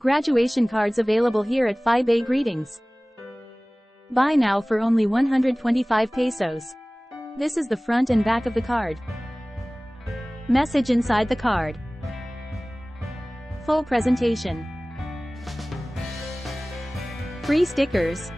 Graduation cards available here at FiBei Greetings. Buy now for only 125 pesos. This is the front and back of the card. Message inside the card. Full presentation. Free stickers.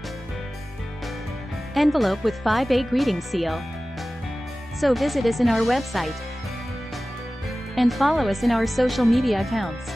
Envelope with FiBei greeting seal. So visit us in our website. And follow us in our social media accounts.